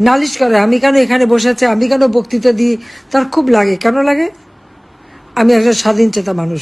নালিশ করে, আমি কেন এখানে বসে আছি? আমি কেন বক্তৃতা দিই? তার খুব লাগে। কেন লাগে? আমি একজন স্বাধীন চেতা মানুষ।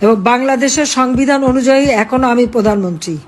এবং বাংলাদেশের সংবিধান অনুযায়ী এখনও আমি প্রধানমন্ত্রী।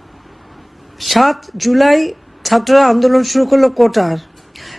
সাত জুলাই ছাত্ররা আন্দোলন শুরু করল কোটার।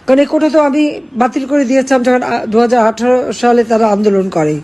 কারণ এই কোটা তো আমি বাতিল করে দিয়েছিলাম যখন দু হাজার আঠারো সালে তারা আন্দোলন করে।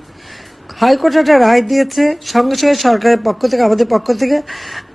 হাইকোর্ট একটা রায় দিয়েছে। সঙ্গে সঙ্গে সরকারের পক্ষ থেকে, আমাদের পক্ষ থেকে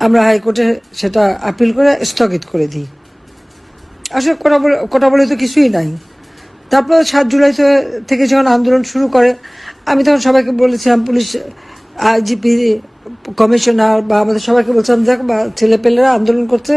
আমরা হাইকোর্টে সেটা আপিল করে স্থগিত করে দিই। আসলে কোটা বলে তো কিছুই নাই। তারপর সাত জুলাই থেকে যখন আন্দোলন শুরু করে, আমি তখন সবাইকে বলেছিলাম, পুলিশ, আইজিপি, কমিশনার বা আমাদের সবাইকে বলছিলাম, দেখ বা ছেলেপেলেরা আন্দোলন করছে।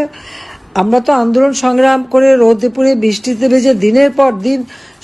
আমরা তো আন্দোলন সংগ্রাম করে রোদে পুড়ে বৃষ্টিতে ভেজে দিনের পর দিন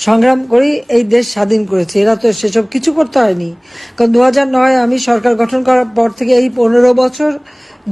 সংগ্রাম করেই এই দেশ স্বাধীন করেছে। এরা তো সেসব কিছু করতে হয়নি। কারণ দু নয় আমি সরকার গঠন করার পর থেকে এই পনেরো বছর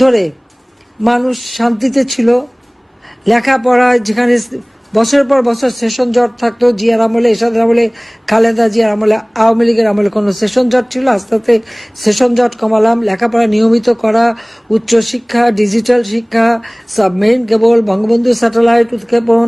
ধরে মানুষ শান্তিতে ছিল। লেখাপড়ায় যেখানে বছরের পর বছর সেশন জট থাকতো, জিয়ার আমলে, এরশাদের আমলে, খালেদা জিয়ার আমলে, আওয়ামী লীগের আমলে কোনো সেশন জট ছিল। আস্তে আস্তে সেশন জট কমালাম। লেখাপড়া নিয়মিত করা উচ্চশিক্ষা ডিজিটাল শিক্ষা সাবমেরিন কেবল, বঙ্গবন্ধু স্যাটেলাইট উৎক্ষেপণ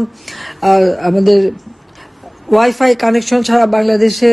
আমাদের ওয়াইফাই কানেকশন সারা বাংলাদেশে,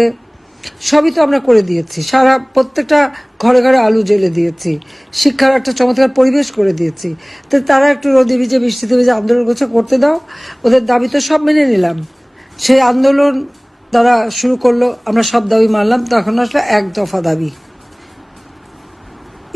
সবই তো আমরা করে দিয়েছি। সারা প্রত্যেকটা ঘরে ঘরে আলু জ্বেলে দিয়েছি। শিক্ষার একটা চমৎকার পরিবেশ করে দিয়েছি। তো তারা একটু রোদে ভিজে, বৃষ্টিতে ভিজে আন্দোলন করছে, করতে দাও। ওদের দাবি তো সব মেনে নিলাম। সেই আন্দোলন তারা শুরু করল, আমরা সব দাবি মানলাম, তখন আসলে এক দফা দাবি।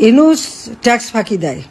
ইনুস ট্যাক্স ফাঁকি দেয়।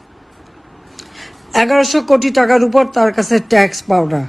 এগারোশো কোটি টাকার উপর তার কাছে ট্যাক্স পাওনা।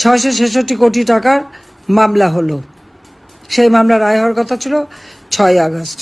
ছয়শো ছেষট্টি কোটি টাকার মামলা হলো। সেই মামলা রায় হওয়ার কথা ছিল ছয় আগস্ট।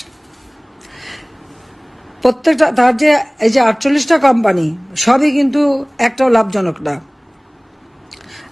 প্রত্যেকটা, তার যে, এই যে আটচল্লিশটা কোম্পানি সবই কিন্তু একটাও লাভজনক না।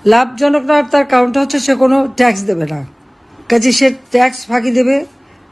লাভজনক না, তার কারণটা হচ্ছে সে কোনো ট্যাক্স দেবে না। কাজে সে ট্যাক্স ফাঁকি দেবে।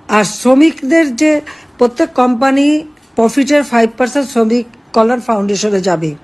আর শ্রমিকদের যে প্রত্যেক কোম্পানি প্রফিটের ফাইভ পার্সেন্ট শ্রমিক কল্যাণ ফাউন্ডেশনে যাবে।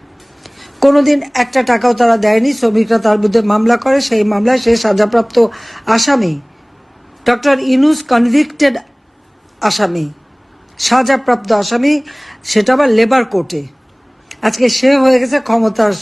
কোনো দিন একটা টাকাও তারা দেয়নি, শ্রমিকরা তার বিরুদ্ধে মামলা করে, সেই মামলায় সে সাজাপ্রাপ্ত আসামি। ডক্টর ইনুস কনভিক্টেড আসামি। সাজাপ্রাপ্ত আসামি, সেটা আবার লেবার কোর্টে আজকে সে হয়ে গেছে ক্ষমতার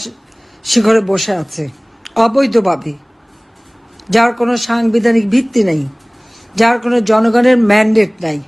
শিখরে বসে আছে। অবৈধভাবে যার কোনো সাংবিধানিক ভিত্তি নেই। যার কোনো জনগণের ম্যান্ডেট নাই।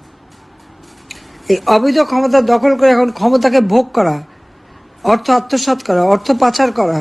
এই অবৈধ ক্ষমতা দখল করে এখন ক্ষমতাকে ভোগ করা, অর্থ আত্মসাৎ করা, অর্থ পাচার করা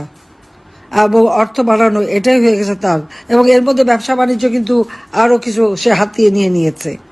এবং অর্থ বাড়ানো, এটাই হয়ে গেছে তার। এবং এর মধ্যে ব্যবসা বাণিজ্য কিন্তু আরও কিছু সে হাতিয়ে নিয়ে নিয়েছে।